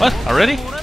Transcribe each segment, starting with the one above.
What? Already?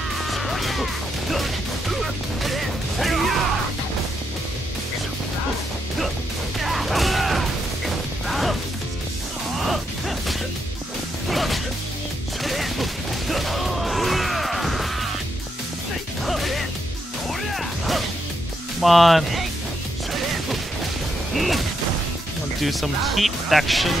Heat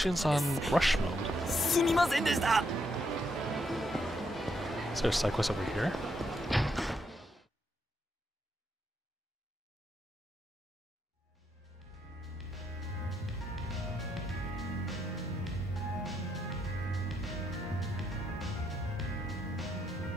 Congratulations on rush mode. Is there a cyclist over here?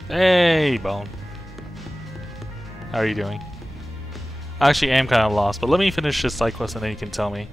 Hey, Bone. How are you doing? I actually am kind of lost, but let me finish this side quest and then you can tell me.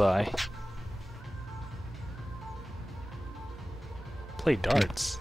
Bullseye. Play darts.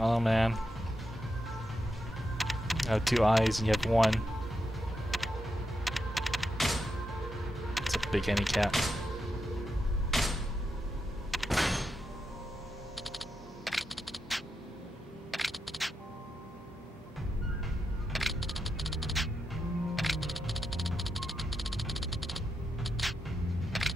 Oh man. You have two eyes and you have one. It's a big handicap.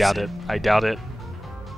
Doubt it. I doubt it.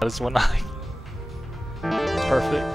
That is one eye. Perfect.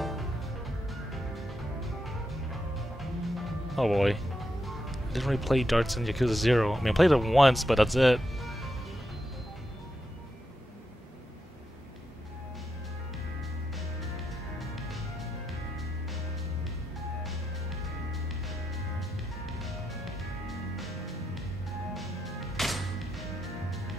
Oh boy. I didn't really play darts in Yakuza 0. I mean, I played it once, but that's it.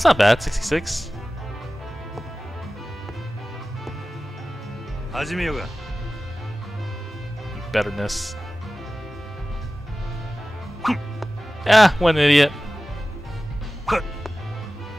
It's not bad, 66. Betterness. ah, what an idiot.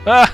ah!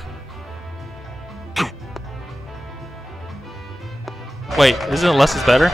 Wait, isn't less is better?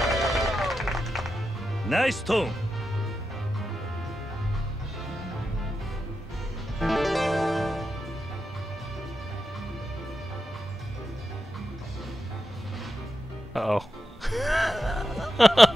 Nice tone.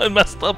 I messed up.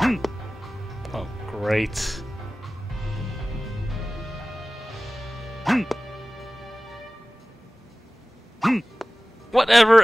Hmm. Oh, great. Hmm. Hmm. Whatever,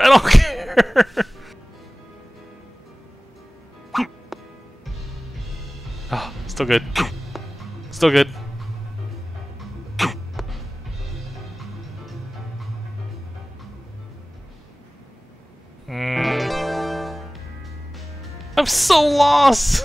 so lost.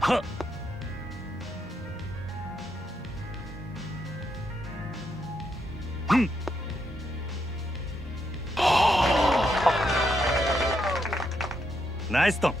Huh. Nice トン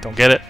Don't get it.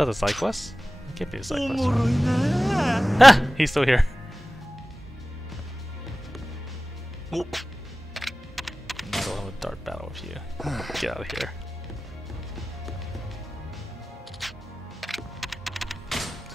that a side? It can't be a side quest. ah! He's still here. Might as well have a dart battle with you. Get out of here.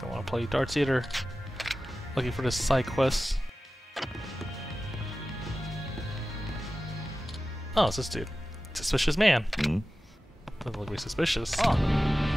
Don't want to play darts either. Looking for this side quest. Oh, it's this dude. Suspicious man. Mm. Doesn't look really suspicious. Oh.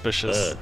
Suspicious.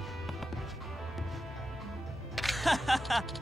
Uh.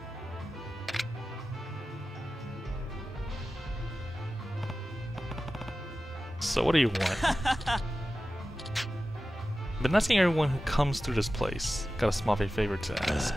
So what do you want? Been asking everyone who comes through this place. Got a small favor to ask.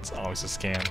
It's always a scam.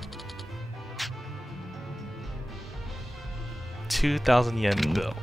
2,000 yen Hmm. bill.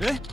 え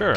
Sure.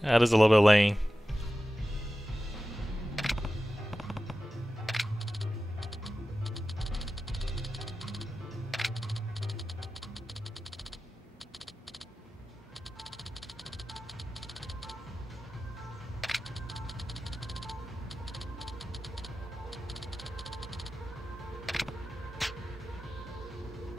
That is a little bit lame.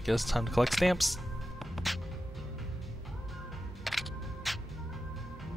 I guess time to collect stamps.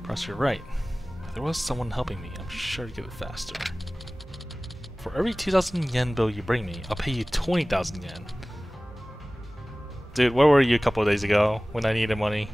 Perhaps you're right. There was someone helping me, I'm sure to get it faster. For every 2,000 yen bill you bring me, I'll pay you 20,000 yen. Dude, where were you a couple of days ago when I needed money?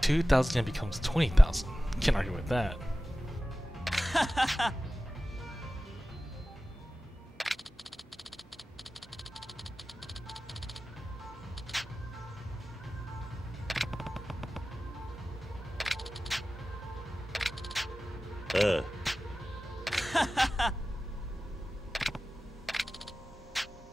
2,000 yen becomes 20,000. Can't argue with that.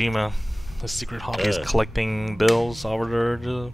Kojima, his secret hobby is collecting bills all over the,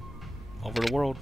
over the world.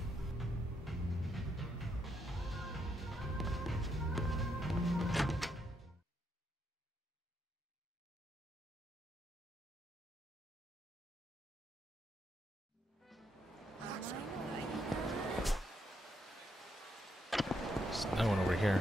There's one over here.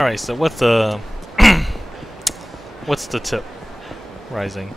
Alright, so what's the what's the tip? rising.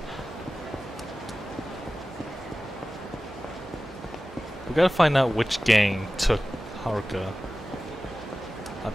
We gotta find out which gang took Haruka. I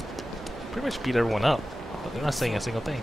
pretty much beat everyone up, but they're not saying a single thing.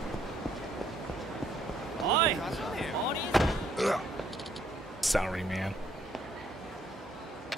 Sorry, man.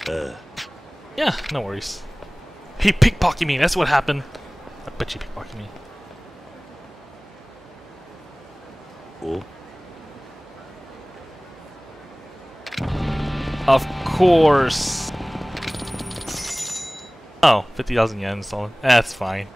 Uh. Yeah, no worries. He pickpocketed me, that's what happened. I bet you pickpocketed me. Of course. Oh, 50,000 yen stolen. That's fine.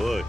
Oi.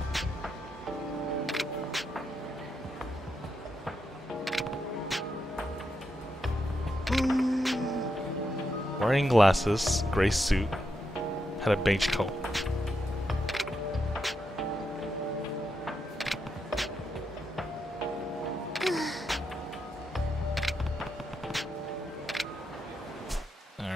Wearing glasses, gray suit, had a beige coat.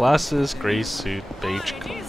Glasses, grey suit, beige coat.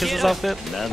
His outfit? な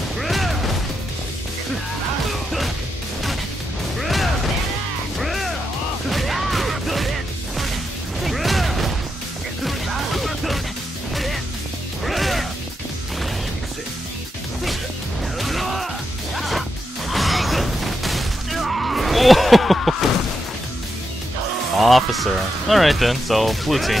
officer. Alright then, so blue team.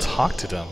Talk to them.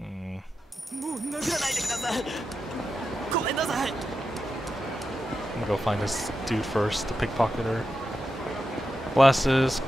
Mm. I'm gonna go find this dude first, the pickpocketer. Glasses,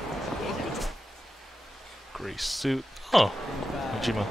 Gray suit. Oh, Majima.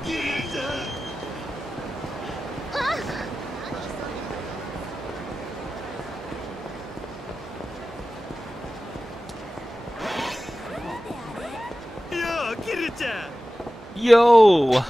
Yo,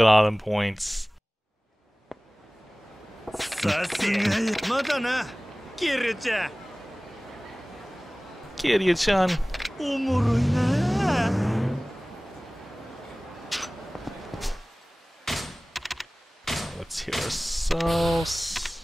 Get all them points. Kiryu-chan. Let's heal ourselves.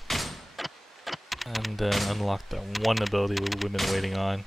And then unlock that one ability we've been waiting on.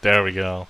There we go.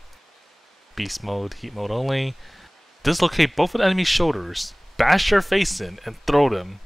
Beast mode, heat mode only. Dislocate both of the enemy's shoulders, bash their face in, and throw them.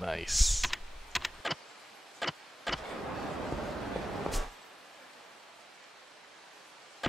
Nice.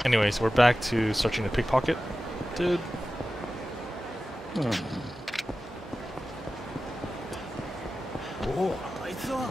Anyways, we're back to searching the pickpocket. Dude. Hmm. おあいつは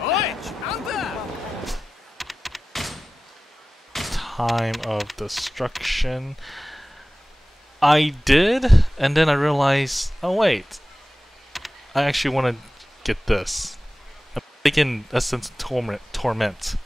おいあんた Time of destruction. I did, and then I realized, oh wait, I actually want to get this. I'm thinking Essence of Torment, Torment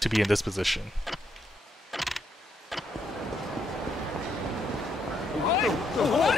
to be in this position. おいおれ黙って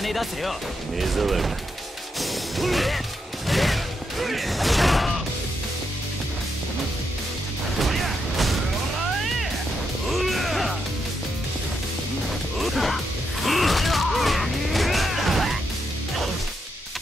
金出せよ目障りおら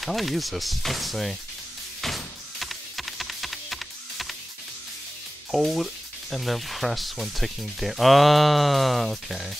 How do I use this? Let's see. Hold and then press when taking damage. Ah, okay.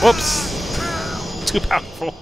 Whoops! Too powerful.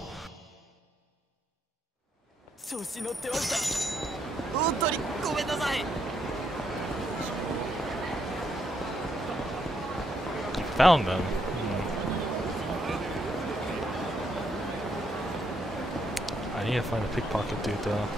You found them. Hmm. I need to find the pickpocket dude though.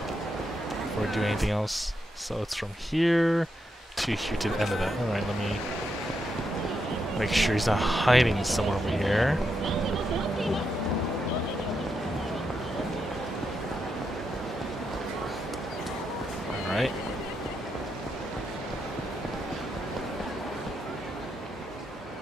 Or do anything else. So it's from here to here to the end of that. Alright, let me Make sure he's not hiding somewhere over here. Alright.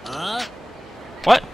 Huh? What?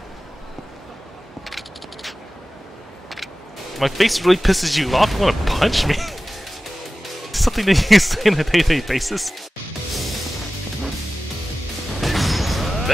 My face really pisses you off? You wanna punch me? Something that you say on a day-to-day -day basis?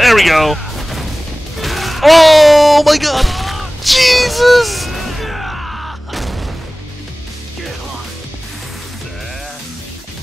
There we go. Oh my god! Jesus!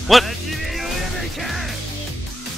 What?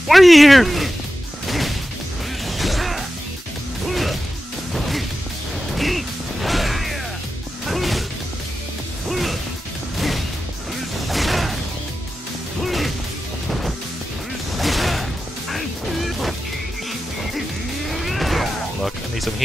Why are you here?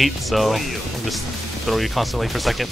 8, so I'll just throw you constantly for a second.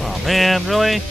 Oh man, really?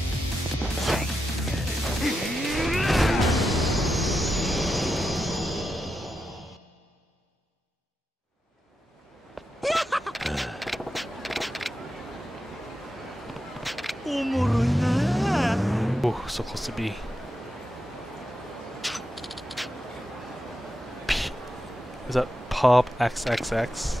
XXX?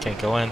Can't go in.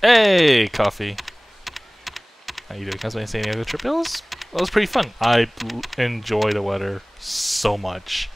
Hey, coffee. How you doing? How's my San Diego trip? It was, it was pretty fun. I enjoy the weather so much.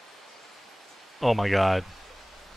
Oh my god.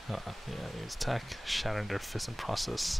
Uh, yeah, these attack, shattering their fist process.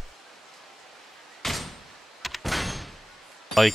Like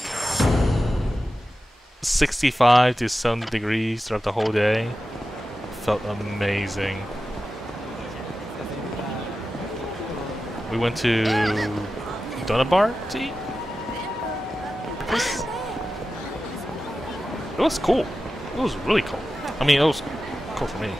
65 to 70 degrees throughout the whole day. Felt amazing. We went to Donut Bar to eat. It was cool. It was really cool. I mean, it was cool for me.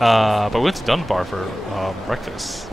Uh, but we went to Dunbar for um, breakfast.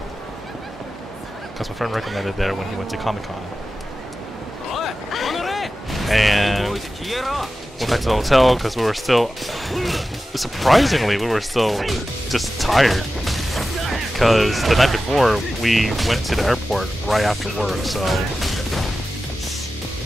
Because my friend recommended there when he went to Comic Con. And went back to the hotel because we were still, surprisingly, we were still just tired. Because the night before, we went to the airport right after work, so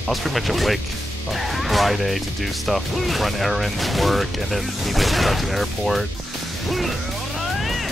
I was pretty much awake on Friday to do stuff, run errands, work, and then we went to the airport.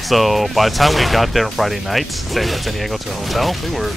So by the time we got there on Friday night, San San Diego to a hotel, we were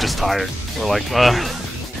just tired. We're like, uh,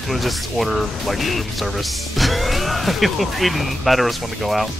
we'll just order like room service. we neither of us want to go out.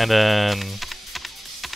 And then,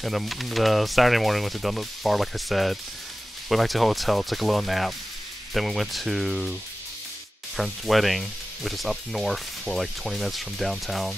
in the, the Saturday morning, went to Donut Bar, like I said. Went back to the hotel, took a little nap. Then we went to friend's wedding, which is up north for like 20 minutes from downtown.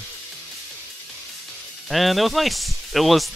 And it was nice. It was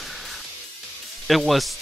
it was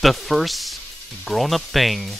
the first grown-up thing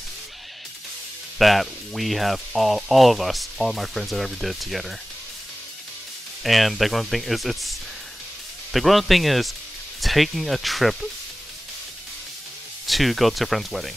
that we have all all of us, all my friends have ever did together. And the grown thing is it's the grown thing is taking a trip to go to a friend's wedding.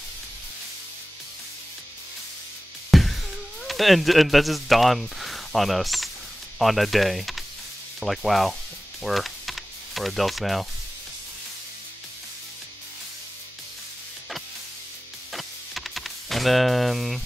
and and that just dawned on us on that day. We're like, wow, we're we're adults now. And then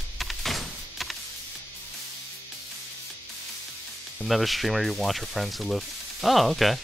Another streamer you watch with friends who live. Oh, okay.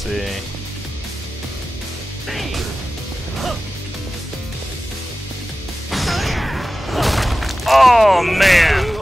See. Oh man!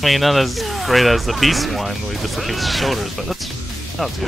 I mean, not as great as the Beast one, where he dislocates his shoulders, but that's that'll do.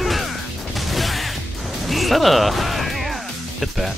Is that a hit that?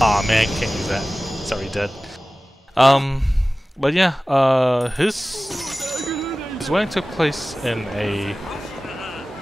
Aw oh, man, can't use that. It's already dead. Um, but yeah, uh, his his wedding took place in a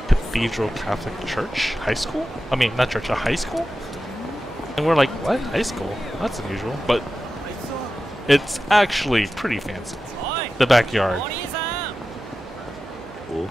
cathedral Catholic church, high school. I mean, not church, a high school. And we're like, what? High school? That's unusual. But it's actually pretty fancy. The backyard. お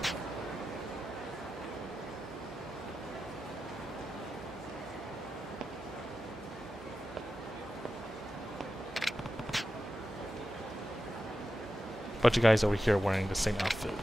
Bunch of guys over here wearing the same outfit.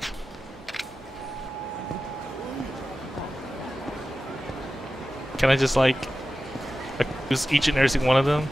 Can I just like accuse each and every single one of them?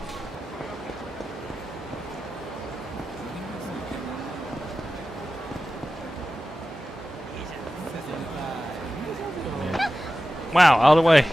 Wow, out of the way.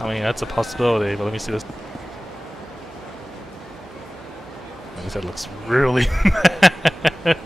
I mean, that's a possibility, but let me see this. Said, looks really bad.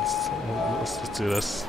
let's, let's, let's do. This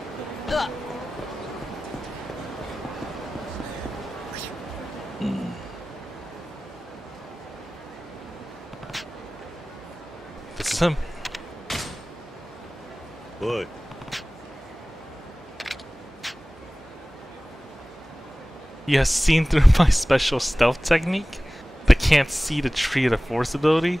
You have seen through my special stealth technique? The can't see the tree of the force ability?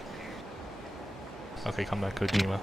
Okay, come back, Kojima.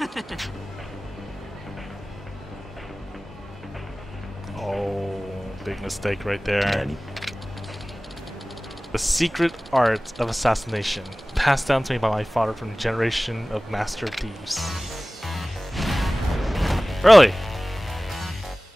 oh, big mistake right there. The secret art of assassination, passed down to me by my father from a generation of master thieves. Really?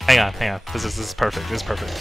Hang on, hang on. This is this is perfect. This is perfect.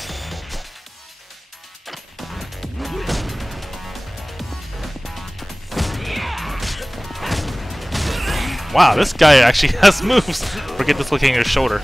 Wow, this guy actually has moves. Forget dislocating your shoulder.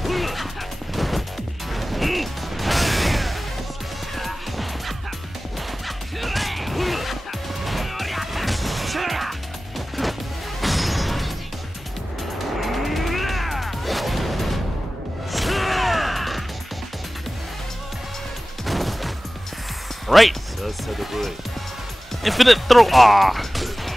Infinite throw. Ah.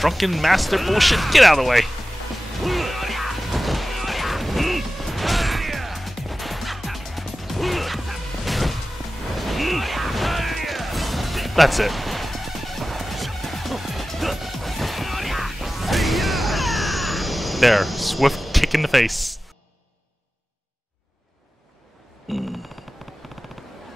Drunken master bullshit. Get out of the way. That's it. There, swift kick in the face.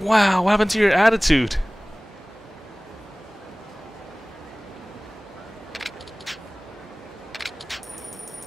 Wow, what happened to your attitude?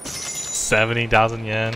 Seventy thousand yen.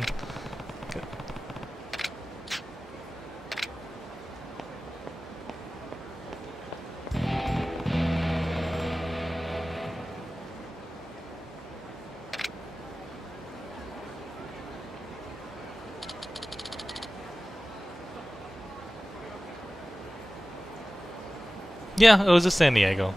Yeah, it was just San Diego.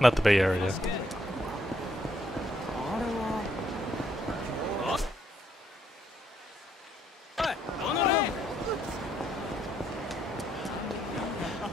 Not the Bay Area.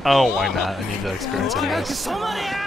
Oh, why not? I need that experience anyways.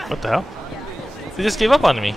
What the hell? They just gave up on me.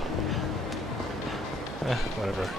Eh, whatever.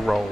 to roll.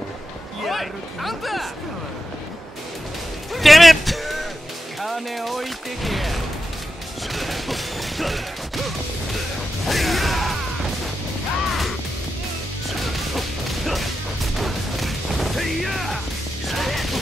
Damn it!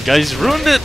Guys ruined it!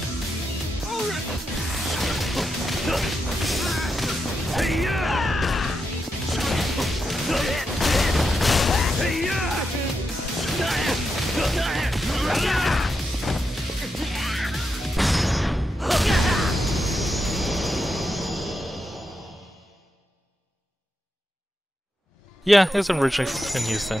Yeah, it was originally in Houston.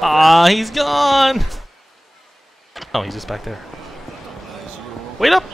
Ah, he's gone! Oh, he's just back there. Wait up!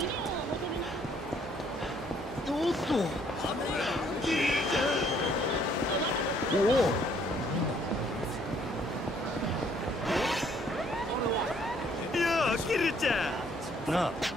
い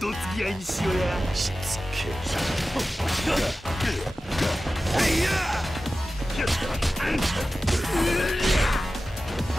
どつき合いにしようやしつけ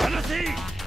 離せ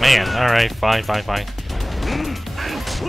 Man, alright, fine, fine, fine. さ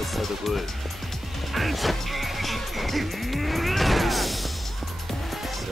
っさと来いさ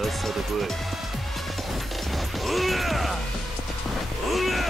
っさと来いおらおら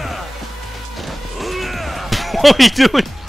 おら What are you doing?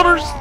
Dislocate!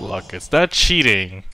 Look, is that cheating?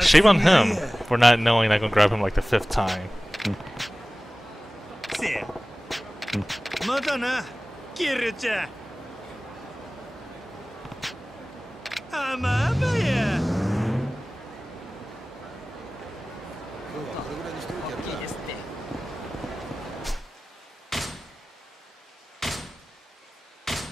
Shame on him for not knowing I can grab him like the fifth time. Hmm.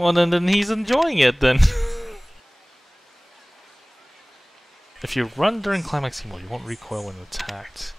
Well, then, then he's enjoying it then. if you run during climax mode, you won't recoil when attacked.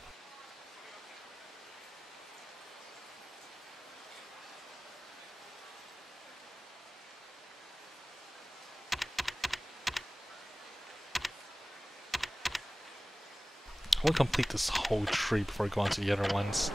I will complete this whole tree before I go on to the other ones.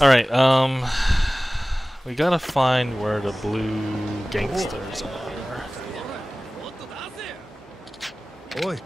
Alright, um... We gotta find where the blue gangsters are. Oi.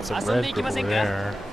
It's.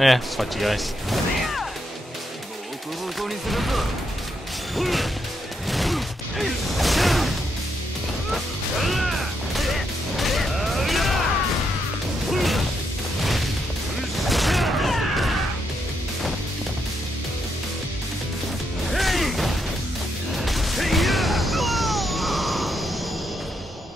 Eh, fuck you guys.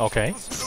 Okay.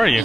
Where are you?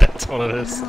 That's what it is.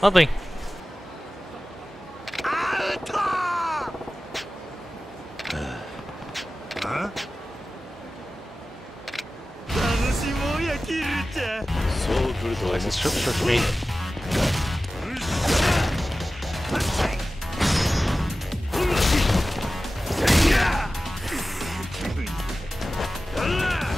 Nothing.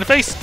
In the face.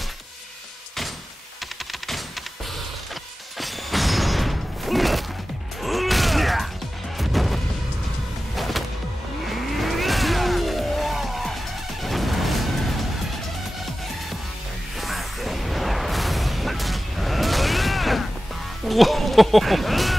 Whoa!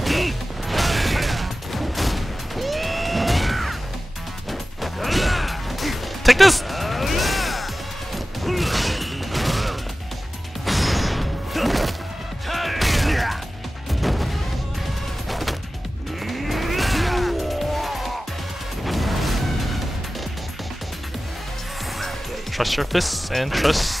your fists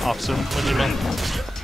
and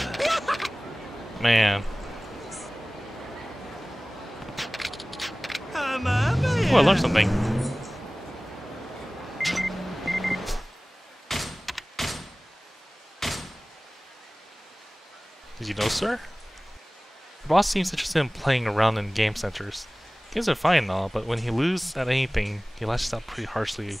Boss seems interested in playing around in game centers. Games are fine and all, but when he loses at anything, he lashes out pretty harshly.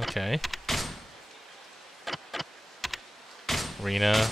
Okay. Arena.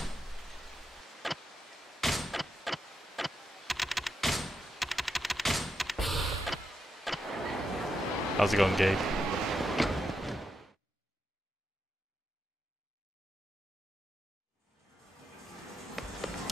How's it going, Gabe?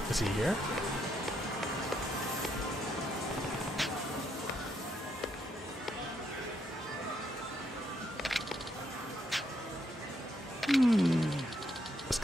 Is he here?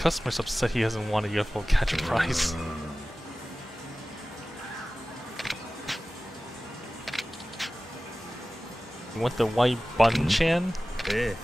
Customer's upset he hasn't won a UFO catcher prize. You want the white bun hmm? chan? え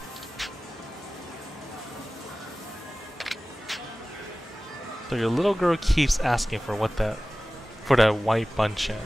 So your little girl keeps asking for what that for that white bun chan.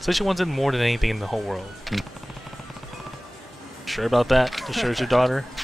Says she wants it more than anything in the whole world. Hmm. Sure about that? You sure it's your daughter?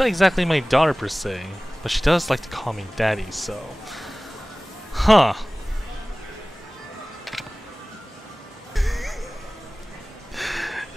not exactly my daughter per se, but she does like to call me daddy, so... Huh.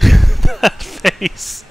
that face.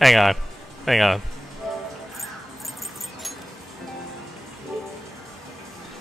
Hang on. Hang on.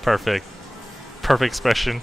Perfect. Perfect expression.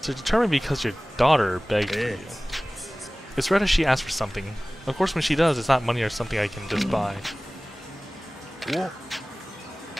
So determined because your daughter begged you. It's rare that she asks for something. Of course when she does, it's not money or something I can just mm. buy.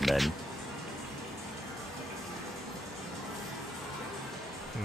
何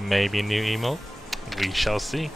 Maybe a new emote? We shall see.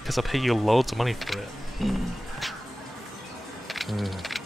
Because I'll pay you loads of money for it. Hmm. Hmm.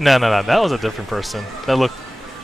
No, no, no. That was a different person. That looked...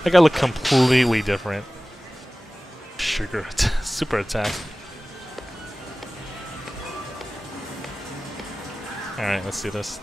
That guy looked completely different. Sugar... super attack. Alright, let's do this.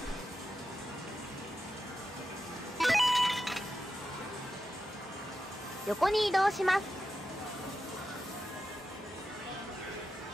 Yoko ni idou shimasu.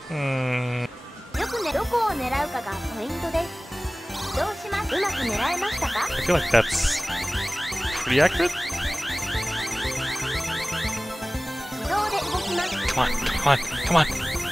動します Hmm, よくねどこを狙うかがポイントです移動しますうまく狙えましたか I feel like that's pretty accurate. 自動で動きます Come on, come on, come on.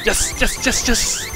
Yes, yes, yes, yes.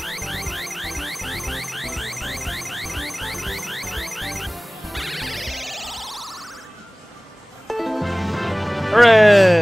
Hooray!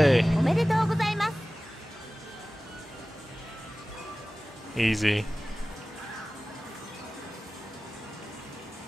easy.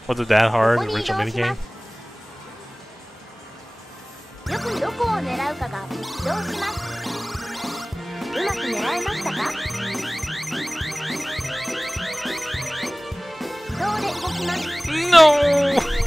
Was it that hard, the original minigame? No!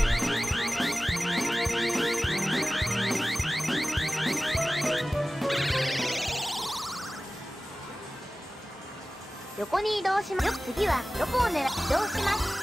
に移動します。よ次はどこを狙移動します？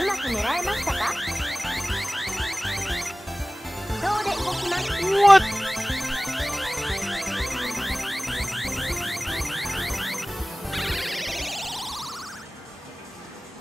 うまく狙えましたか？自動で動きます。What?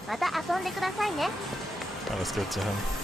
また遊んでくださいね。to him.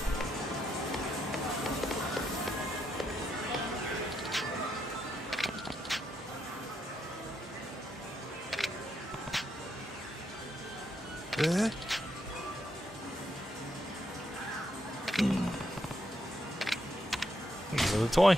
Toy.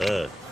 ああ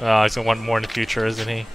Oh, uh, he's gonna want more in the future, isn't he?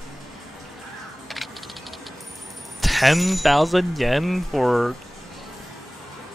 10,000 yen for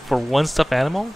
for one stuffed animal?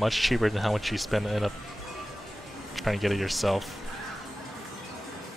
much cheaper than how much you spend end up trying to get it yourself.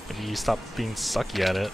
If you stop being sucky at it.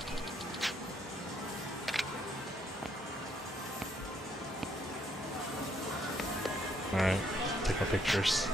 Alright, take my pictures.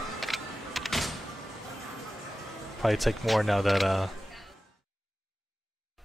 Probably take more now that uh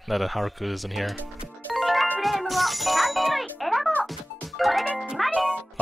now that Haruka isn't here.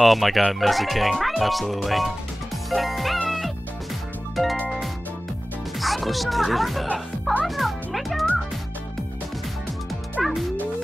Oh my god, Mizu King, absolutely. 少し照れるなポーズを決めちゃおう3 2 1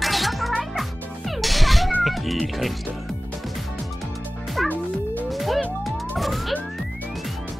この可愛さ信じられないいい感じだ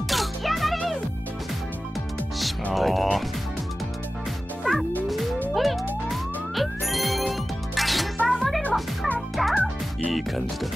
出来上がり失敗だ Aww. スーパーモデルもマスターいい感じだ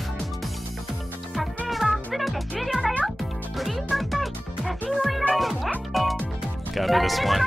Gotta be this one.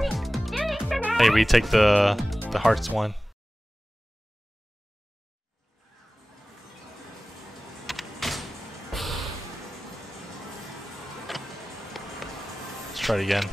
Hey, we take the the hearts one. Let's try it again.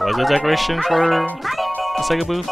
Was the decoration for the Sega booth?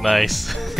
Nice.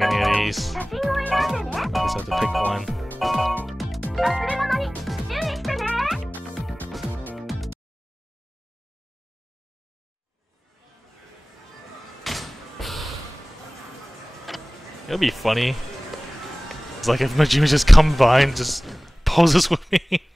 take any of these. I just have to pick one. It'll be funny. It's like if Majima just come by and just poses with me.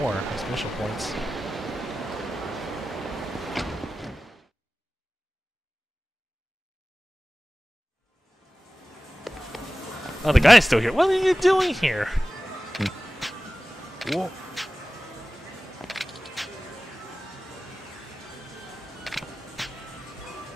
more. There's mission points. Oh, the guy's still here. What are you doing here? Whoa.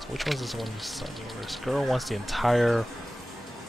So which one's this one deciding this girl wants the entire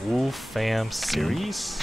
Wu Fam series?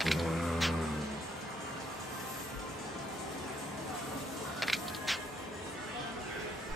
Mm.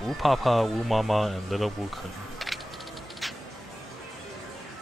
Wu Papa, Wu Mama, and Little Wu Kun.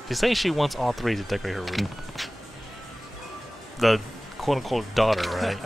She's saying she wants all three to decorate her room. Hmm. The quote unquote daughter, right?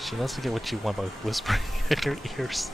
She knows to get what you want by whispering in your ears.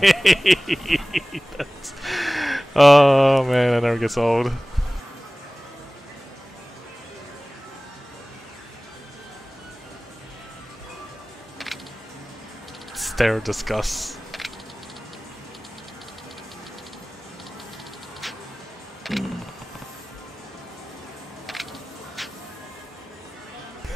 Oh man, that never gets old. Stare disgust.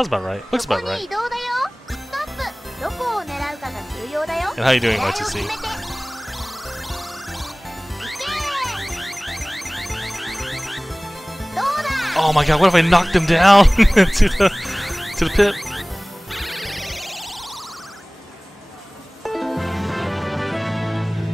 Sounds about right. Looks about right. And how you doing, YTC? Oh my god, what if I knocked him down to the to the pit?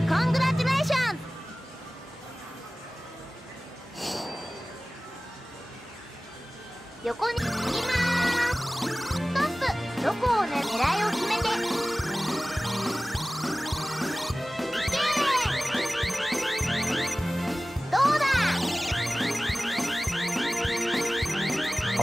Congratulations!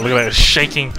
look at that, it's shaking.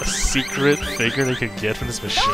A secret figure they could get from this machine?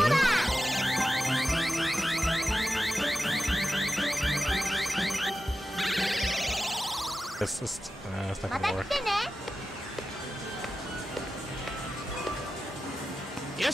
That's just, uh, that's not gonna work.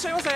しゃいませ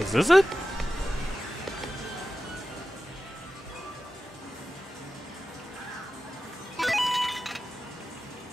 Is this it?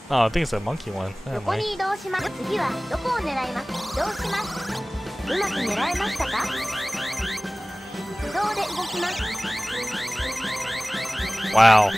Oh, I think it's a monkey one. Never 横 mind. うまく狙えましたか？自動で動きます？Wow.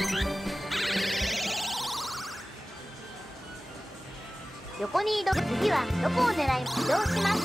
横に移動。次はどこを狙い移動します？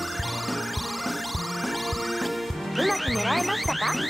うまく狙えましたか？自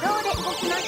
動で動きます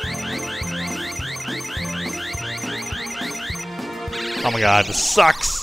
？Oh my god, this sucks.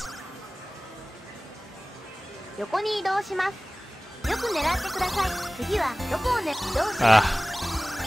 しますよ く狙ってください次はどこをねどうし Ah,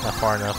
not far enough.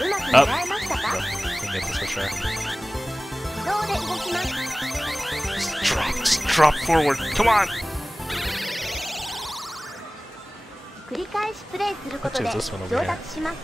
うまく狙えましたか Yep, we can get this for sure. 自動で動きます Just drop, just drop forward. Come on. 繰り返しプレイすることで Which is this one over 上 here? 達します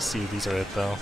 Me see these are it though.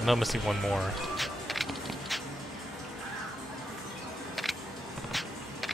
I'm I'm missing one more.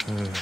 Hmm.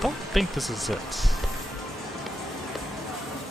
Don't think this is it.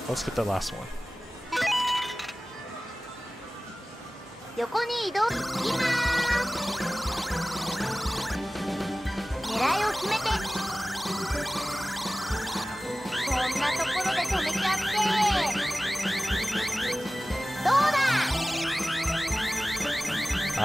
Let's get the last one.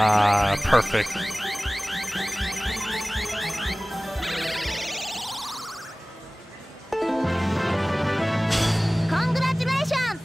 Ah, perfect. Congratulations.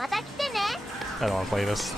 I don't want to play this.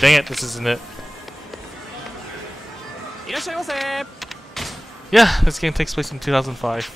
Dang it, this isn't it. Yeah, this game takes place in 2005.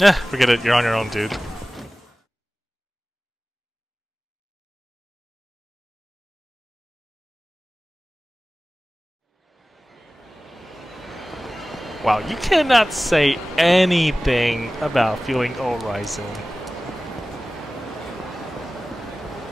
Yeah, forget it, you're on your own, dude. Wow, you cannot say anything about feeling old rising.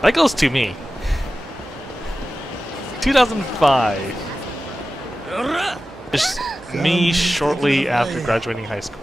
That goes to me. 2005. Just me shortly after graduating high school.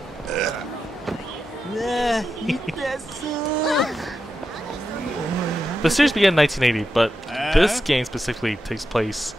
the series began in 1980, but this uh-huh. game specifically takes place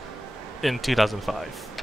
in 2005.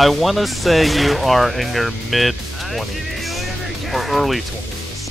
I want to say you are in your mid 20s or early 20s.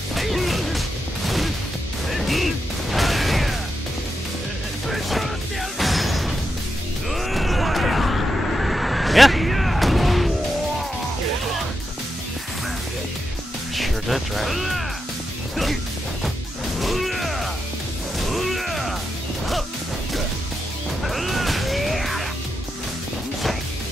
Yeah. Sure did, right?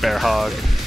Bear hog.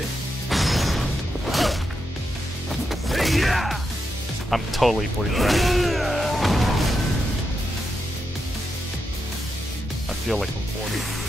it. I'm totally bleeding right. I feel like I'm 40.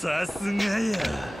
さすがや。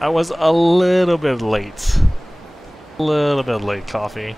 I was a little bit late. A little bit late, coffee.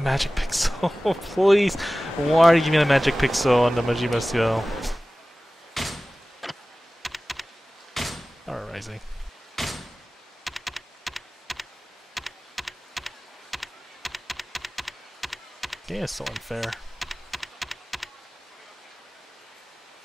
Magic Pixel, please. Why are you giving me the Magic Pixel on the Majima Steel? Alright, Rising. Unfair.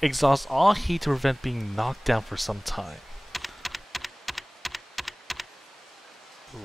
Exhaust all heat to prevent being knocked down for some time.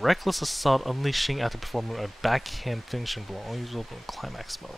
Reckless Assault unleashing after performing a backhand finishing blow, only usable in climax mode.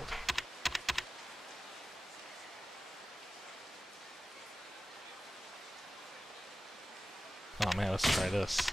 Oh man, let's try this.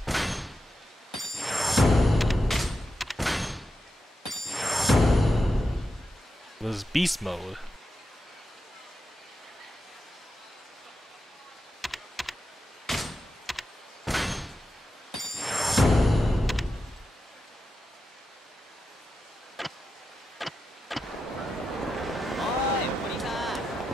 Is beast mode.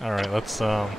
Alright, let's um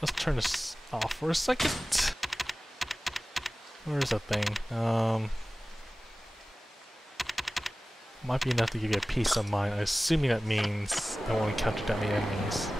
let's turn this off for a second. Where's that thing? Um might be enough to give you a peace of mind, I assuming that means I won't encounter that many enemies.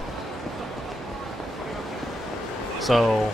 So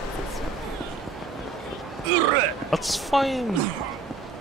let's find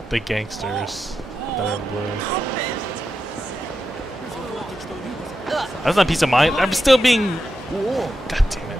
the gangsters that are in blue. That's not peace of mind. I'm still being damn it.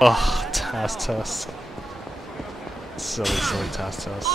Oh, task. Silly, silly task test.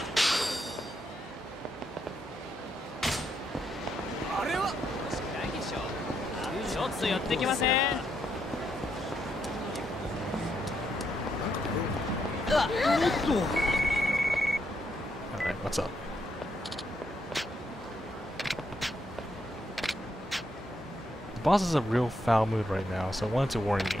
Boss is a real foul mood right now, so I wanted to warn you.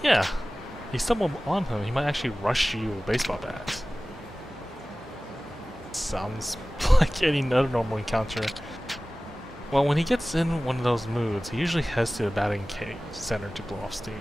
Yeah, you stumble on him, he might actually rush you with a baseball bat. Sounds like any other normal encounter. Well, when he gets in one of those moods, he usually heads to the batting cage center to blow off steam.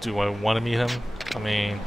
Do I want to meet him? I mean,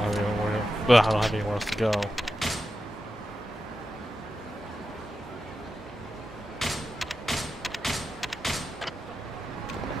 I don't, even I don't have anywhere else to go.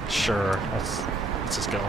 Sure, let's let's just go.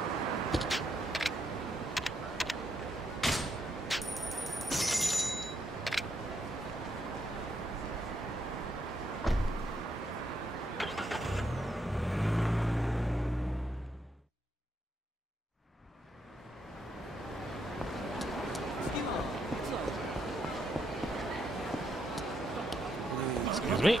Excuse me.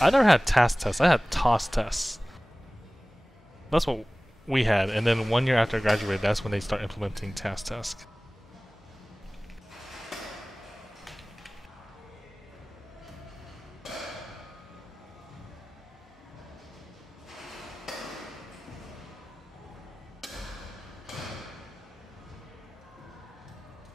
I never had task tests. I had toss tests. That's what we had. And then one year after I graduated, that's when they start implementing task task.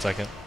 Second.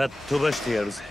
かっ飛ばしてやるぜ。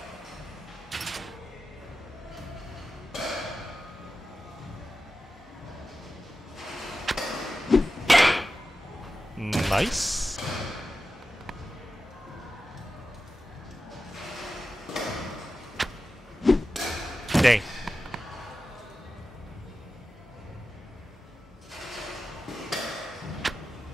ナイス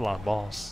a lot of balls.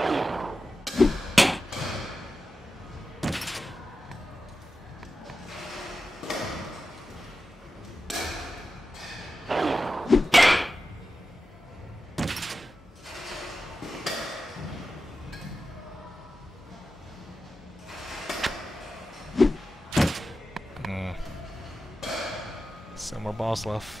More balls left.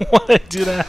Did I do that?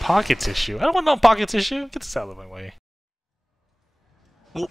Pocket tissue. I don't want no pocket tissue. Get this out of my way. Oh.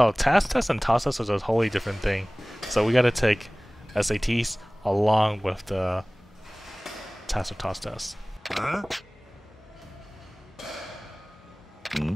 Oh, task test and toss test is a wholly different thing. So we gotta take SATs along with the task or toss test. Huh? Hmm.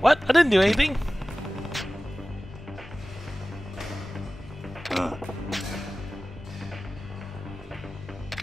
What? I didn't do anything. Yeah.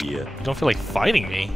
You don't feel like fighting me.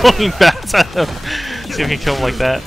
throwing bats at him. See if we can kill him like that.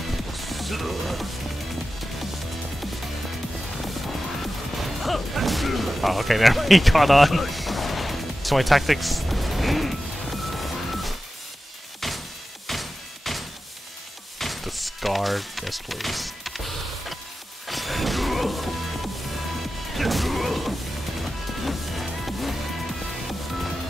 Oh, okay, now. He caught on. So my tactics. The scar. Yes, please.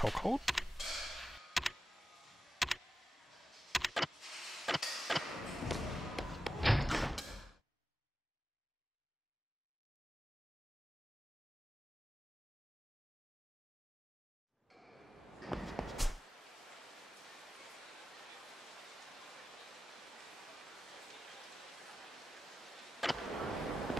chokehold?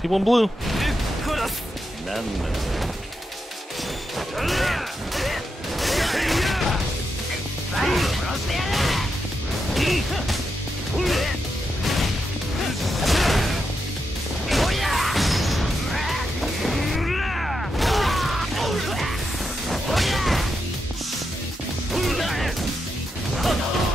People in blue.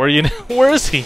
Where you? Where is he?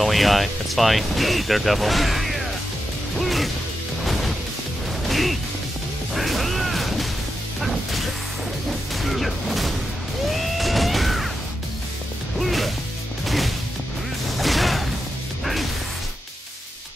Only I. It's fine. Daredevil.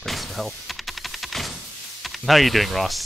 Bring some health. How are you doing, Ross?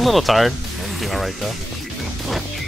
A little tired. I'm doing alright though.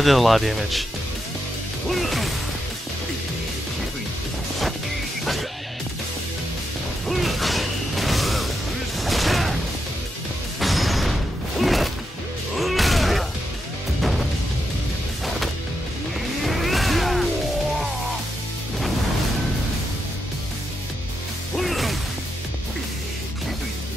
That did a lot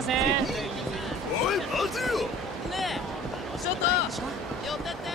ませんねおい待てよえちょっと寄ってって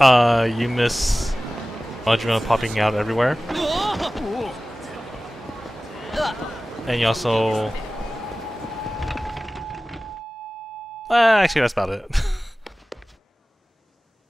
Uh, you miss Majima popping out everywhere. And you also Well, actually, that's about it.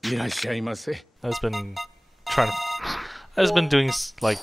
いらっしゃいませ I've just been trying to. I've just been doing s- like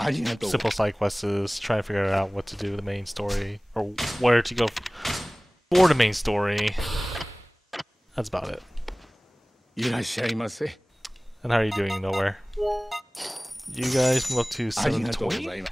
I simple, simple side quests, try to figure out what to do the main story or where to go for the main story. That's about it. And how are you doing, Nowhere? You guys move up to 720?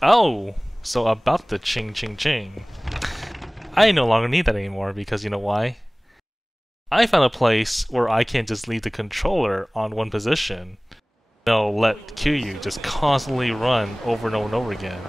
Oh, so about the ching ching ching. I no longer need that anymore because you know why? I found a place where I can't just leave the controller on one position no, let QU just constantly run over and over and over again.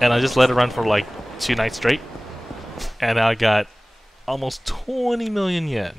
And I just let it run for like two nights straight. And I got almost 20 million yen.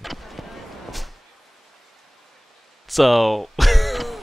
So. oh,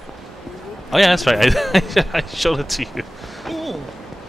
yeah, that's right. I, I showed it to you.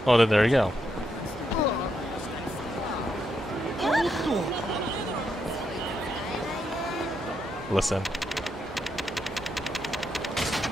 Oh, then there you go. Listen.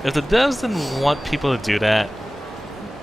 If the devs didn't want people to do that,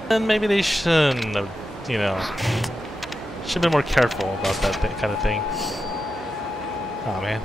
then maybe they shouldn't have, you know, should be more careful about that thi- kind of thing. Oh man.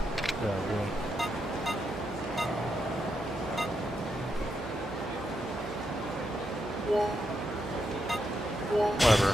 Whatever.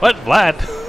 What, Vlad?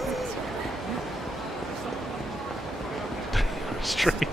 Straight.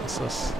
What's this?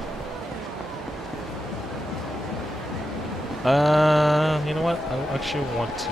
Uh, you know what? I actually want to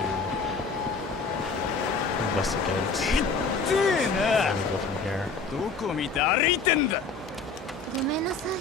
investigate. てえ Let me go from here. どこ見て歩いてんだごめんなさい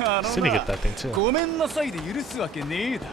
あ Still の need to な get that thing too. ごめんなさいで許すわけねえだ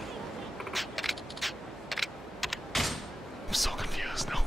I'm so confused now.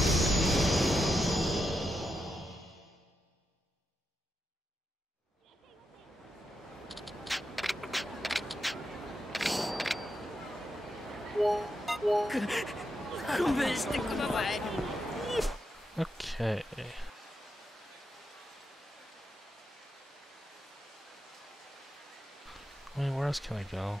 else can I go?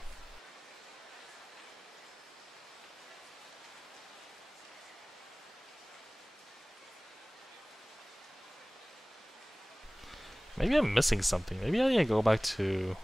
Maybe I'm missing something. Maybe I need to go back to,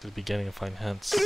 the beginning and find hints. It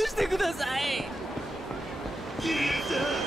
to!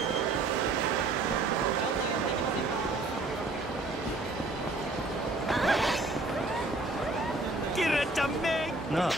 な。あ、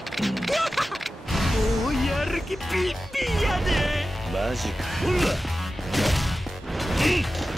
もうやる気ピッピやで。マジか。ほら、うん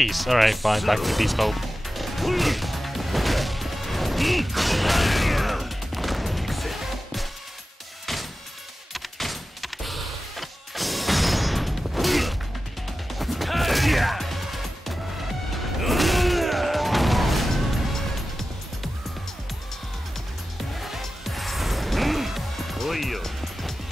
Alright, fine, back to beast mode.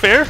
Fair.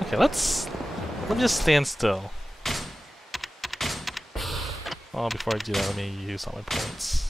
Okay, let's let me just stand still. Oh, before I do that, let me use all my points.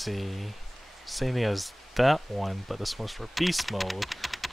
See. Same thing as that one, but this one's for beast mode.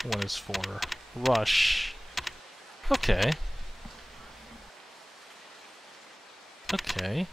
One is for rush. Okay. Okay.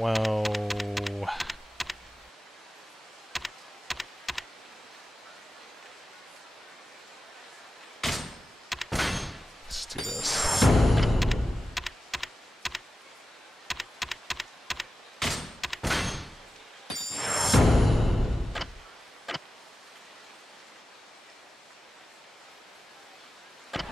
Well...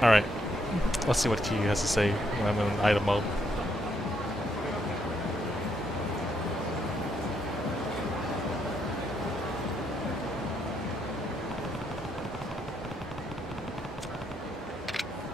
Alright. Let's see what Q has to say when I'm in item mode.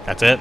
That's it.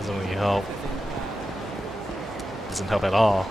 Doesn't really help. Doesn't help at all.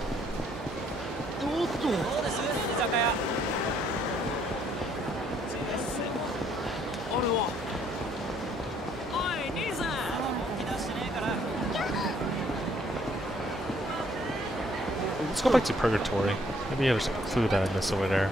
Go back to Purgatory. Maybe there's a clue that I missed over there.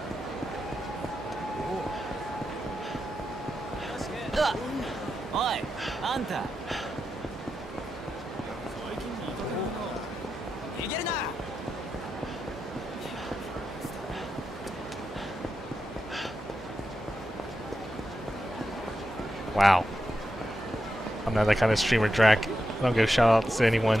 kind of streamer drac. I don't give shoutouts to anyone.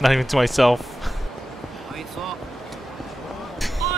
Not even to myself.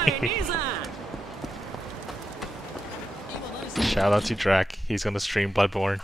shout out to Drac. He's gonna stream Bloodborne.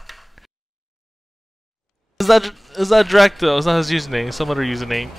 Is that is that Drac though? Is that his username. Some other username.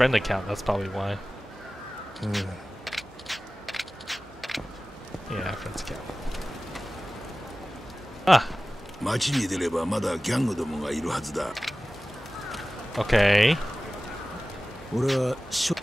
friend account, that's probably why. Yeah, friend's account. Ah, 街に出ればまだギャングどもがいるはずだ okay. 俺はしょ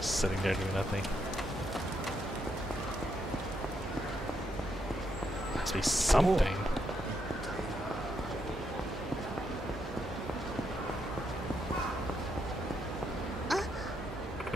Just sitting there doing nothing. Has to be something.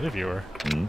Interviewer. Hmm?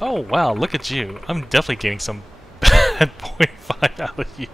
Oh wow, look at you. I'm definitely getting some bad boy vibe out of you.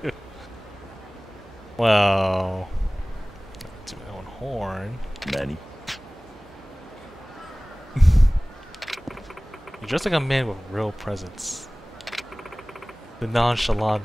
Well, to my own horn. Nanny? You're just like a man with real presence. The nonchalant.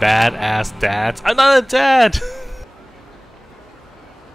Badass dads. I'm not a dad!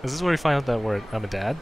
Is this where we find out that word? I'm a dad?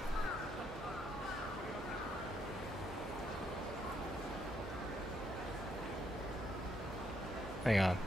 Hang on.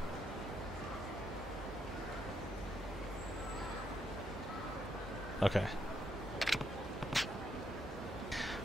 Okay.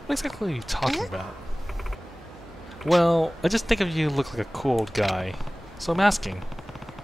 What exactly are you talking hmm? about? Well, I just think of you look like a cool old guy. So I'm asking.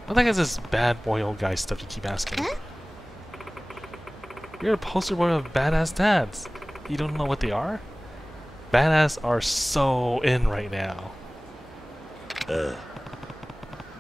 What the heck is this bad boy old guy stuff you keep asking? You're a poster boy of badass dads. You don't know what they are? Badass are so in right now. Uh,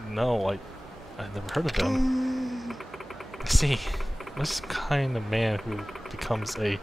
No, I, I've never heard of them. I see. This kind of man who becomes a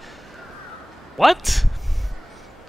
what?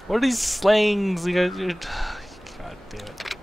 What are these slangs? You guys, you're, God damn it.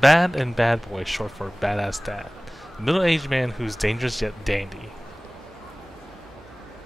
Bad and bad boy, short for badass dad. Middle-aged man who's dangerous yet dandy.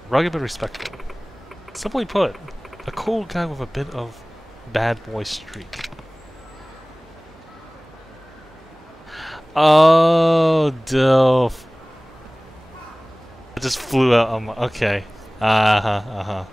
Rugged but respectful. Simply put, a cool guy with a bit of bad boy streak. Oh, Dilf. I just flew out. Um, okay. Uh huh. Uh huh.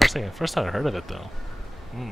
First thing, first time I heard of it though. Hmm.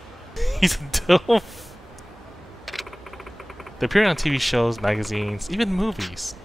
He's a Dilf. They appear on TV shows, magazines, even movies.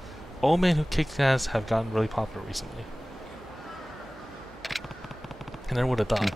Old men who kick ass have gotten really popular recently. I never would have thought.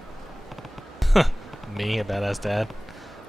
Me, a badass dad?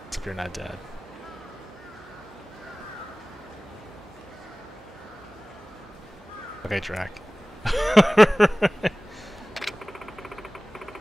Except you're not dad. Okay, Drac.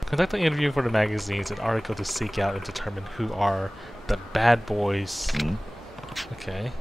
Conduct an interview for the magazines, an article to seek out and determine who are the bad boys. hmm? Okay.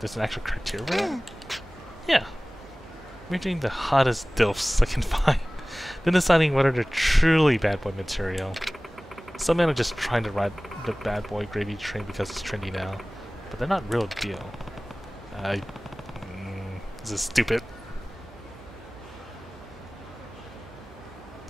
There's an actual criteria yeah. We're doing the hottest dilfs I can find. Then deciding whether they're truly bad boy material. Some men are just trying to ride the bad boy gravy train because it's trendy now. But they're not real deal. I... Mm, this is stupid.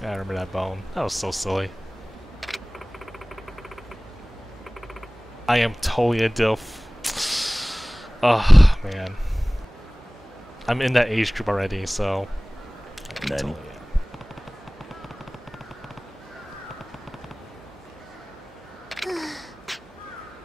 I remember that bone. That was so silly. I am totally a DILF. Oh, man. I'm in that age group already, so... Totally.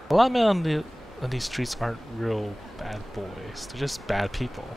A lot of men on, the, on these streets aren't real bad boys. They're just bad people.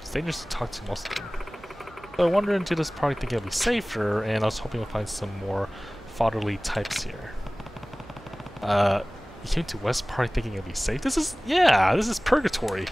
It's dangerous to talk to most of them. So I wandered into this park thinking it'd be safer, and I was hoping to find some more fatherly types here. Uh, you came to West Park thinking it'd be safe? This is, yeah, this is purgatory.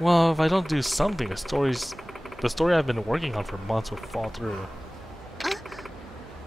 Well, if I don't do something, the stories, the story I've been working on for months will fall through.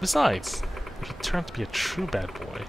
Besides, if you turn out to be a true bad boy,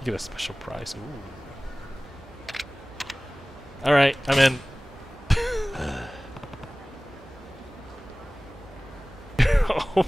you get a special prize. Ooh. Alright, I'm in. oh.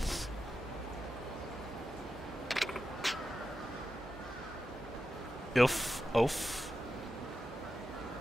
Ilf. Oaf.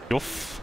Yoof.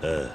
Uh,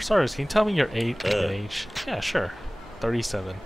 Sorry, can you tell me your age? Uh. age? Yeah, sure. 37.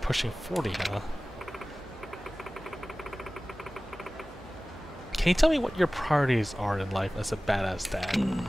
Pushing 40, huh? Can you tell me what your priorities are in life as a badass dad?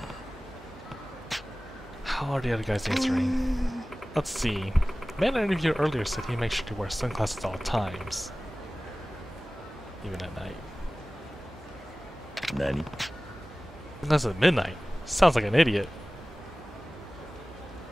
How are the other guys answering? Let's see. Man I interviewed earlier said he makes sure to wear sunglasses at all times. Even at night. 何 Sunglasses at midnight? Sounds like an idiot.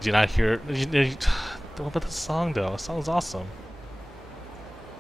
Did you not hear did you, did you, What about the song though? The song's awesome.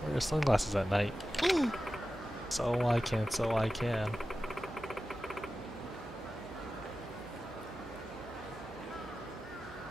Wear your sunglasses at night. Hmm. So I can, so I can.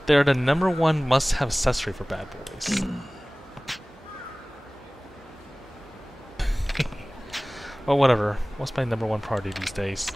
They're the number one must-have accessory for bad boys. well, whatever. What's my number one priority these days?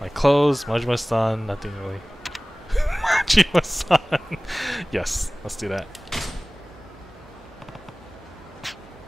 My clothes, Majima-san, nothing really. Majima-san! yes, let's do that.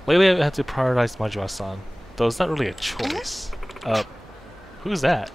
Lately I've had to prioritize Majima-san, though it's not really a choice. Uh, who's that?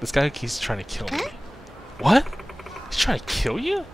This guy keeps trying to kill me. What? Trying to kill you?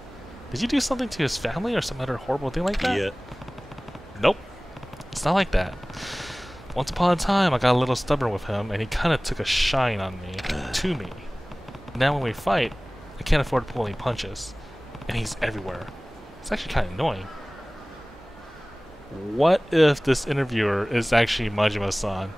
Did you do something to his family or some other horrible thing like that? Yeah. Nope. It's not like that. Once upon a time, I got a little stubborn with him, and he kind of took a shine on me, to me. Now when we fight, I can't afford to pull any punches, and he's everywhere. It's actually kind of annoying. What if this interviewer is actually Majima-san?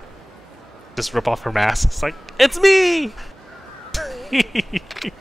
Just rip off her mask. It's like, it's me!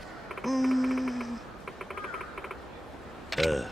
Uh,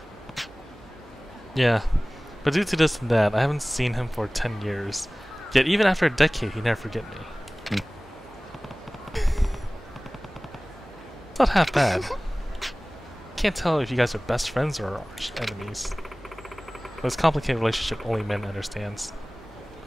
Yeah, but due to this and that, I haven't seen him for 10 years. Yet even after a decade, he never forget me. it's not half bad. Can't tell if you guys are best friends or arch enemies. But it's a complicated relationship only men understands.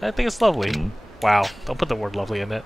I think it's lovely. Mhm. Wow, don't put the word lovely in it.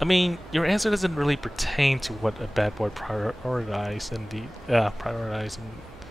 I mean, your answer doesn't really pertain to what a bad boy prioritize in the uh, prioritize in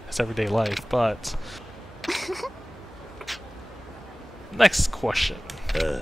his everyday life, but next question. uh,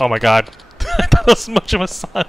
Oh my god, that was much of a son.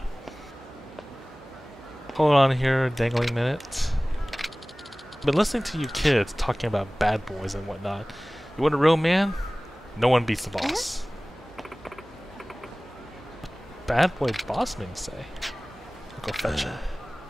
Hold on here, dangling minute. Been listening to you kids talking about bad boys and whatnot. You want a real man? No one beats the boss. Bad boy boss men say. Go fetch him.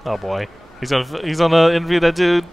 Uh, oh boy, he's on he's on a interview that dude.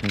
Hmm.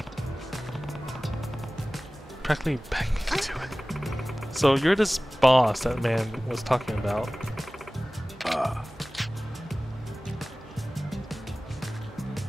Practically bang me into it. So you're this boss that man was talking about.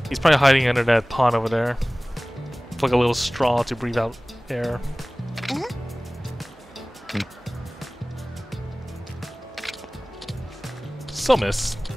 He's probably hiding under that pond over there. It's like a little straw to breathe out air. So, miss, do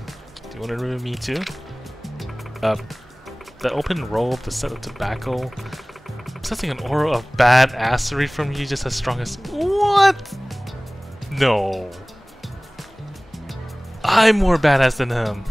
you want to interview me too? Uh, the open roll of the set of tobacco, sensing an aura of badassery from you just as strong as. What? No. I'm more badass than him.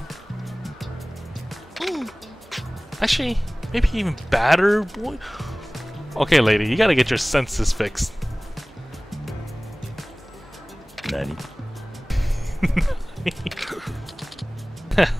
Actually, maybe even badder, boy. Okay, lady, you gotta get your senses fixed. 何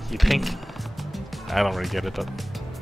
you think? I don't really get it, but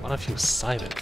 what if you was sighted?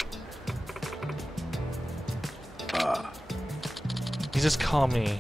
You just call me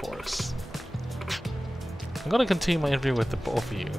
Forrest. I'm gonna continue my interview with the both of you.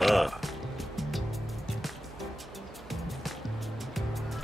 Uh,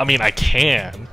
I mean, I can.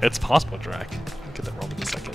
It's possible, Drac. I'll get that wrong in a second.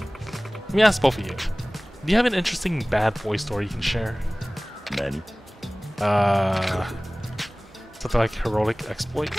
Let me ask both of you. Do you have an interesting bad boy story you can share? Many. Uh, something like heroic exploit?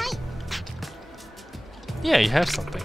Yeah, you have something.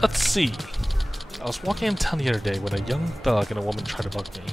Let's see. I was walking in town the other day when a young thug and a woman tried to bug me,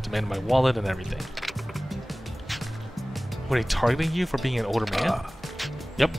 demanded my wallet and everything. Were they targeting you for being an older man? Yep.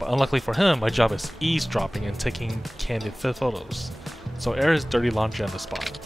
But unluckily for him, my job is eavesdropping and taking candid photos. So air his dirty laundry on the spot.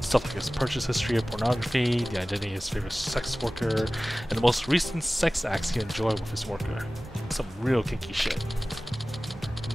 Stuff like his purchase history of pornography, the identity of his favorite sex worker, and the most recent sex acts he enjoyed with his worker. Some real kinky shit.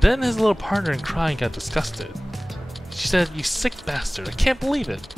Then his little partner in crime got disgusted. She said, You sick bastard, I can't believe it.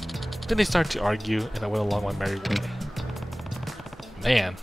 Then they started to argue, and I went along my merry way. Man,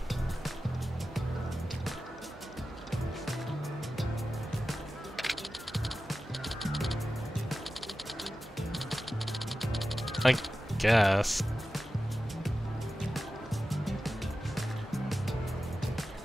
guess.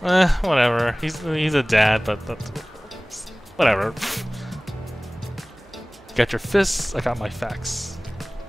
Eh, whatever. He's he's a dad, but that's whatever. Got your fists, I got my facts.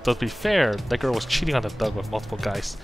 To be fair, that girl was cheating on the thug with multiple guys.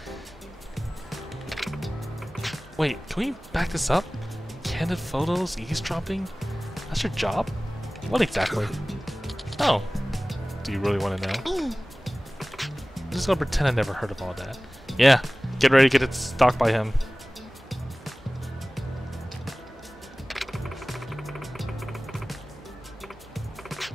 Wait, can we back this up? Candid photos, eavesdropping? That's your job? What exactly? Oh. Do you really want to know? I'm just gonna pretend I never heard of all that. Yeah, get ready to get it stalked by him.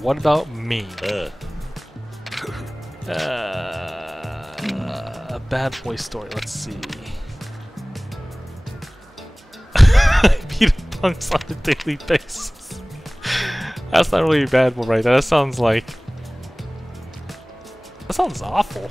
What about me? Uh, Uh, a bad boy story. Let's see. I beat punks on a daily basis. That's not really a bad one, right? That sounds like. That sounds awful.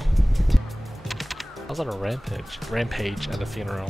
I was on a rampage. Rampage at a funeral.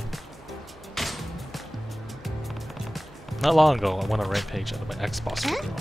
Not long ago, I went on a rampage at my ex-boss funeral.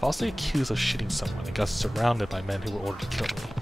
falsely accused of shooting someone and got surrounded by men who were ordered to kill me.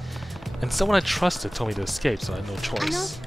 And someone I trusted told me to escape, so I had no choice.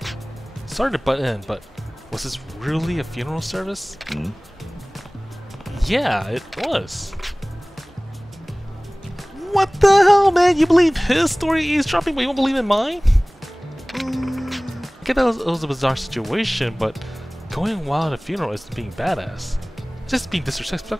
Sorry to butt in, but was this really a funeral service? Hmm? Yeah, it was. What the hell, man? You believe his story eavesdropping, but you won't believe in mine? I get that it was, it was a bizarre situation, but going wild at a funeral isn't being badass. Just being disrespectful.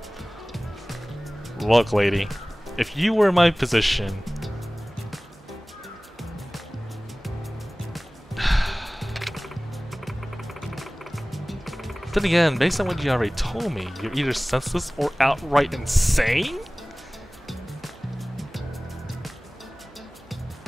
Look, lady, if you were in my position, then again, based on what you already told me, you're either senseless or outright insane?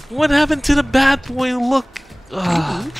What happened to the bad boy look? Ugh.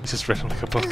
He's just him like a book.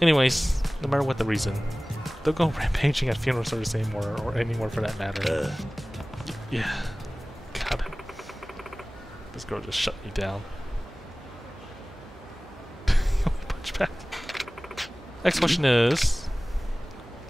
Anyways, no matter what the reason, don't go rampaging at funeral service anymore, or anymore for that matter. uh, Yeah. God. This girl just shut me down. Punch back. Next question is...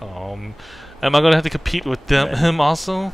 Um... Am I gonna have to compete with them, him also?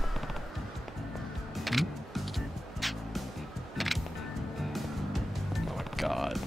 Oh my god.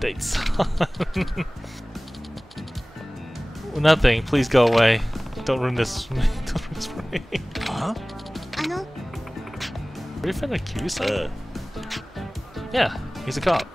Dates. Nothing. Please go away. Don't ruin this. Don't ruin this for me. あの Are you a fan of uh, Yeah, he's a cop.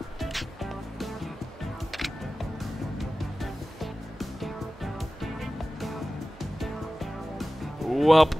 Welp.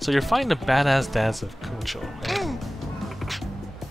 So you're fighting the badass dads of right?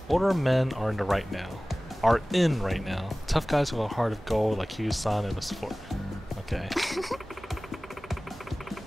Older men are in the right now. Are in right now. Tough guys with a heart of gold like Kiryu-san and a sport. Okay.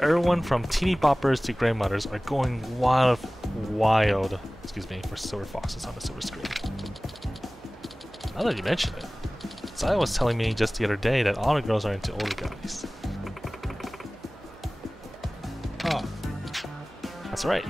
Everyone from teeny boppers to grandmothers are going wild, wild, excuse me, for silver foxes on the silver screen. Now that you mention it, Saya was telling me just the other day that all the girls are into older guys. Ah. That's right.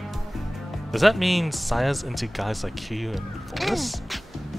Does that mean Saya's into guys like Kiryu and Forrest?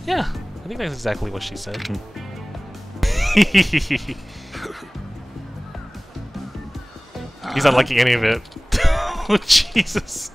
Yeah, I think that's exactly what she said. He's not liking any of it. oh, Jesus.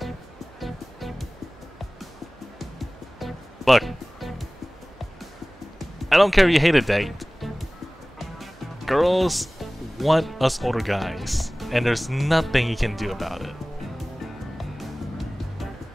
Look. I don't care if you hate a date. Girls want us older guys, and there's nothing you can do about it.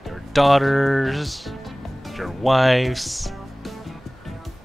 Your daughters, your wives,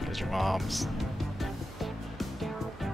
there's your moms.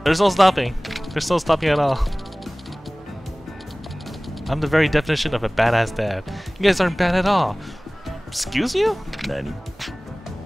There's no stopping. There's no stopping at all. I'm the very definition of a badass dad. You guys aren't bad at all. Excuse you? None.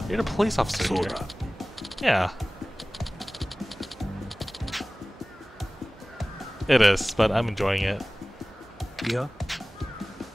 You're the police officer Sora. here. Yeah. It is, but I'm enjoying it. Yeah?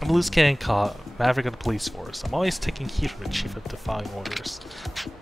I'm a loose cannon caught, maverick of the police force. I'm always taking heat from the chief of defying orders.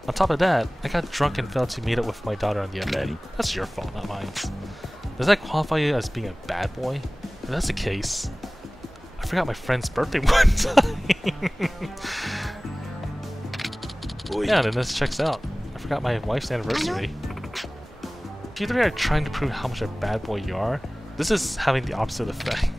On top of that, I got drunk and failed to meet up with my daughter on the event. That's your fault, not mine. Does that qualify you as being a bad boy? If that's the case, I forgot my friend's birthday one time. yeah, then this checks out. Forgot my wife's anniversary. you three are trying to prove how much a bad boy you are, this is having the opposite effect.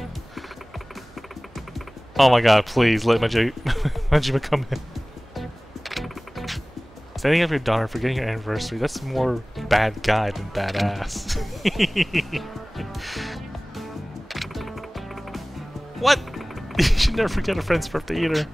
oh my god, please let Majima, Majima come in. Standing up your daughter, forgetting your anniversary, that's more bad guy than badass. what? you should never forget a friend's birthday either.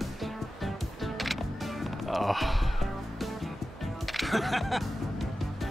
Oh.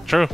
True.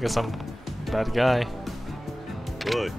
Guess I'm a bad guy. Boy.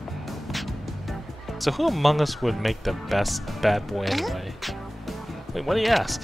So who among us would make the best bad boy anyway? Wait, what do you ask?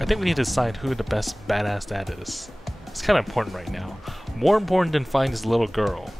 I think we need to decide who the best badass dad is. It's kind of important right now. More important than find this little girl.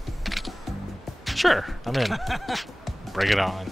Sure, I'm in. Bring it on.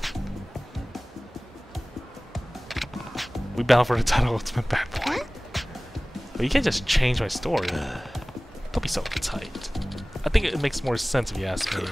We battle for the title of Ultimate Bad Boy. But you can't just change my story. Don't be so uptight. I think it makes more sense if you ask me.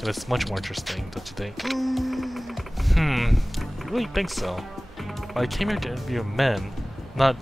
And it's much more interesting, don't you think? Hmm, you really think so? Well, I came here to interview men, not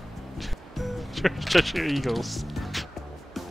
judge your egos. You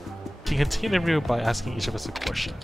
can continue the interview by asking each of us a question.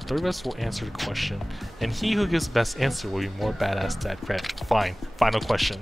Three of us will answer the question, and he who gives the best answer will be more badass dad credit. Fine. Final question.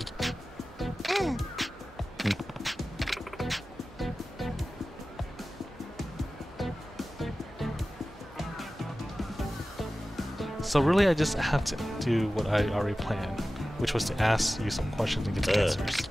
So really I just have to do what I already planned, which was to ask you some questions and get Uh. answers.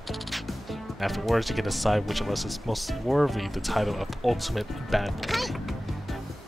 Afterwards, you can decide which of us is most worthy the title of Ultimate Bad Boy.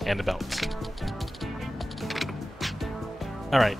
And the belt. Alright,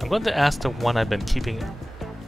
I'm going to ask the one I've been keeping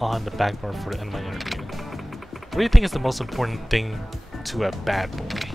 on the back burner for the end of my interview. What do you think is the most important thing to a bad boy?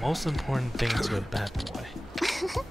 Most important thing to a bad boy.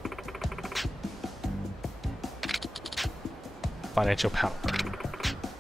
Financial power.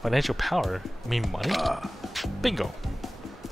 Financial power? Mean money? Bingo!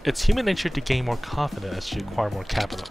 It's human nature to gain more confidence as you acquire more capital.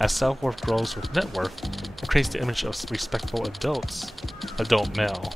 As self-worth grows with net worth, it creates the image of respectable adults. Adult male.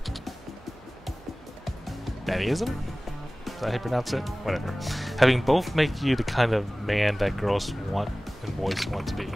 Daddyism? Is that how you pronounce it? Whatever. Having both make you the kind of man that girls want and boys want to be.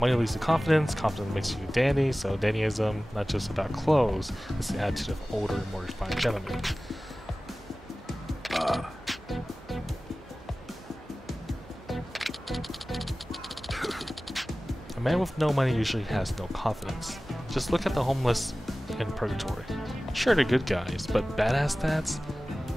Money leads to confidence, confidence makes you dandy, so dandyism, not just about clothes, it's the attitude of older, more refined gentlemen. A man with no money usually has no confidence. Just look at the homeless in purgatory. Sure, they're good guys, but badass stats?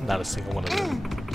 Not a single one of them.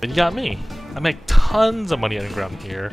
Then you got me. I make tons of money underground here,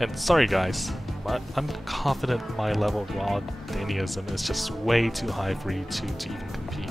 and sorry guys, but I'm confident my level of raw dandyism is just way too high for you two to even compete.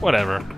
Whatever.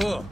Oh.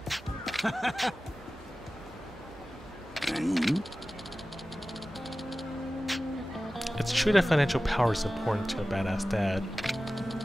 It's true that financial power is important to a badass dad,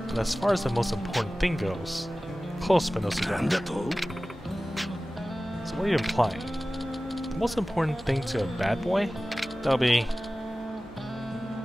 but as far as the most important thing goes, close but no cigar. So what are you implying? The most important thing to a bad boy? That'll be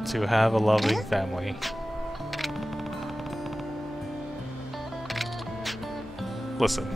to have a loving family. Listen,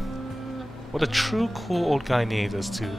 what a true cool old guy needs is to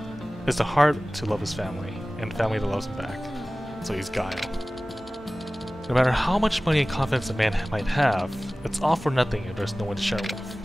is the heart to love his family, and family that loves him back. So he's Guile. No matter how much money and confidence a man might have, it's all for nothing if there's no one to share with.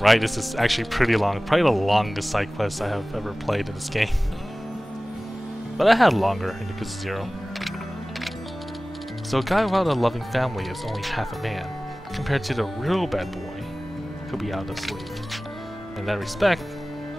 Right, this is actually pretty long. Probably the longest side quest I have ever played in this game. But I had longer in Yakuza 0. So a guy without a loving family is only half a man, compared to the real bad boy, who'll be out of league. In that respect,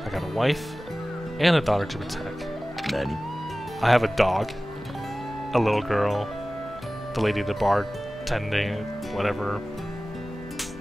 I got a wife and a daughter to protect. I have a dog, a little girl, the lady at the bar tending, whatever.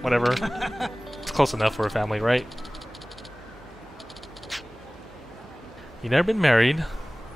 Whatever. it's close enough for a family, right? You've never been married,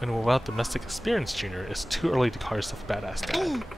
and without domestic experience, Junior, it's too early to call yourself a badass dad.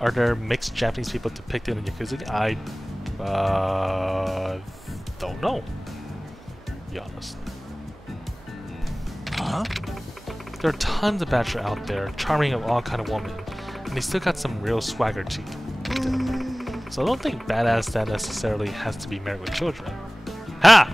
Are there mixed Japanese people depicted in Yakuza? I, uh, don't know. Be honest. Huh? There are tons of bachelor out there, charming of all kind of women, and they still got some real swagger to them. So I don't think badass that necessarily has to be married with children. Ha!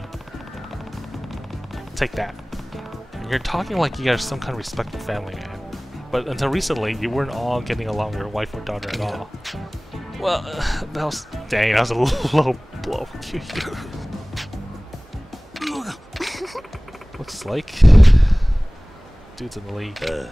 Take that. You're talking like you got some kind of respectful family, man. But until recently, you weren't all getting along with your wife or daughter at all. Well, uh, that was... Dang, that was a low blow. Looks like... Dude's in the league. Uh,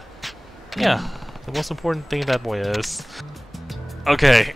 Yeah, the most important thing that boy is... Okay.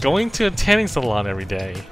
Going to a tanning salon every day.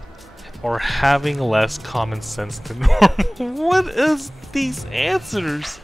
Or having less common sense than normal. what is these answers?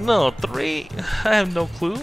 No, three? I have no clue.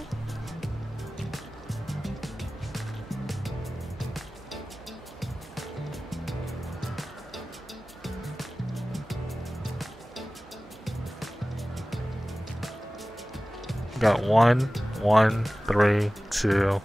Got one, one, three, two.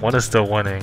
One is still winning.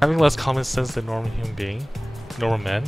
Having less common sense than normal human being, normal men.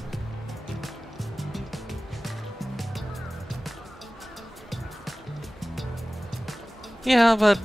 Yeah, but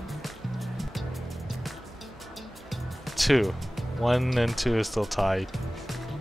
two, one and two is still tied.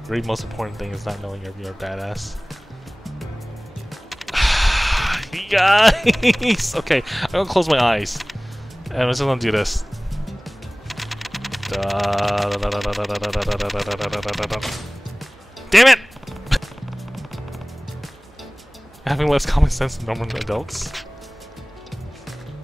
The most important thing is not knowing you're, you're a badass. Guys! Okay, I'm gonna close my eyes. And I'm just gonna do this. Damn it! Having less common sense than normal adults.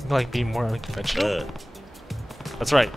Like being more unconventional. uh, That's right.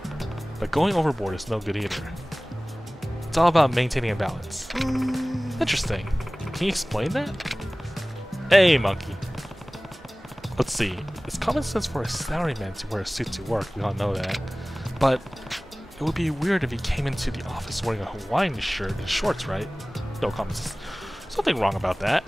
But going overboard is no good either. It's all about maintaining a balance. Interesting. Can you explain that? Hey, monkey. Let's see. It's common sense for a salaryman to wear a suit to work, we all know that. But it would be weird if he came into the office wearing a Hawaiian shirt and shorts, right? No common sense. Something wrong about that.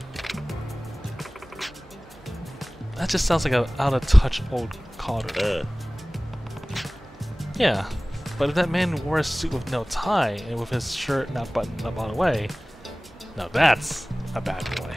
That just sounds like an out-of-touch old cotter. uh, Yeah, but if that man wore a suit with no tie and with his shirt not buttoned up all the way, now that's a bad boy.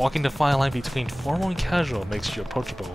Walking the fine line between formal and casual makes you approachable,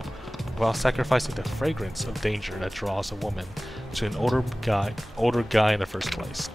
while sacrificing the fragrance of danger that draws a woman to an older guy, older guy in the first place.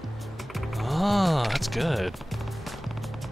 Ah, that's good.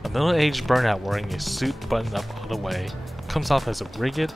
A middle-aged burnout wearing a suit buttoned up all the way comes off as a rigid,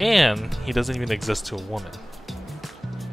and he doesn't even exist to a woman.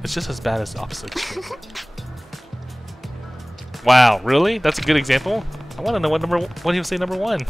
It's just as bad as the opposite extreme. wow, really? That's a good example? I want to know what number what he would say number one.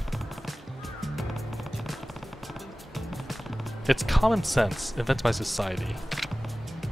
It's common sense, invented by society.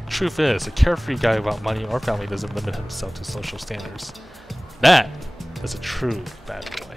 Truth is, a carefree guy without money or family doesn't limit himself to social standards. That is a true bad boy.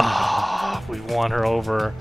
Ah, we won her over.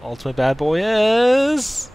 Ultimate bad boy is.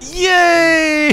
Yay!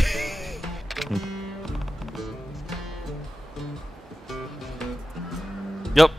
yep.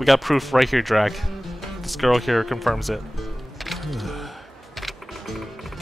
We got proof right here, Drag. This girl here confirms it.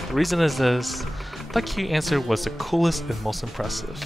the reason is this. That cute answer was the coolest and most impressive.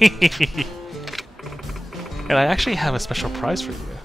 and I actually have a special prize for you.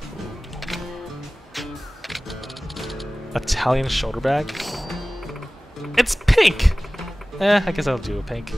Italian shoulder bag. It's pink! Eh, I guess I'll do a pink.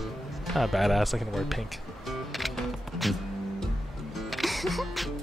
Ah, badass, I can wear pink.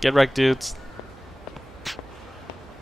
Get wrecked, dudes.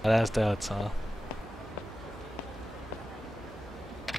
Badass dads, huh?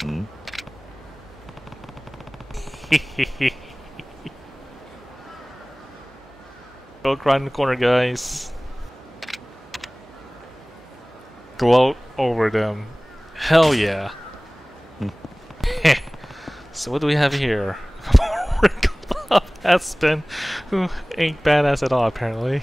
hmm? Go cry in the corner, guys. Gloat over them. Hell yeah. so what do we have here? Aspen, who ain't badass at all apparently.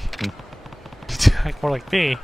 act more like me,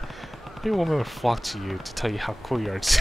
a woman would flock to you to tell you how cool you are too.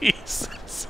Jesus.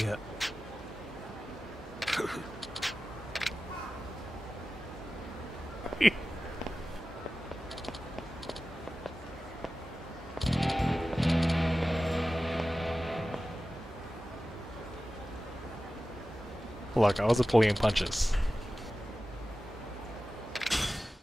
いや Look, I wasn't pulling punches.